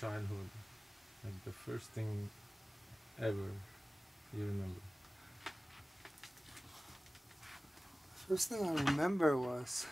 childhood? Like the first thing ever you remember? First thing I remember was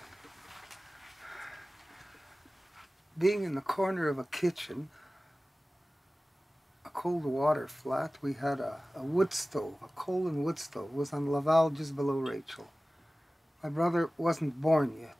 being in the corner of a kitchen, a cold water flat. We had a, a wood stove, a coal and wood stove. It was on Laval just below Rachel. My brother wasn't born yet.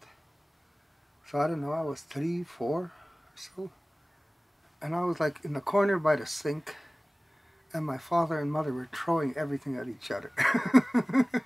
So I don't know, I was three, four or so. And I was like in the corner by the sink, and my father and mother were throwing everything at each other.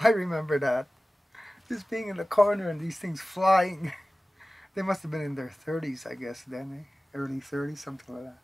I remember that. Just being in the corner and these things flying. They must have been in their 30s, I guess, then, eh? Early 30s, something like that.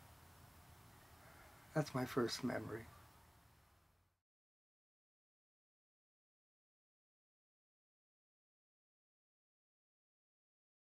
That's my first memory.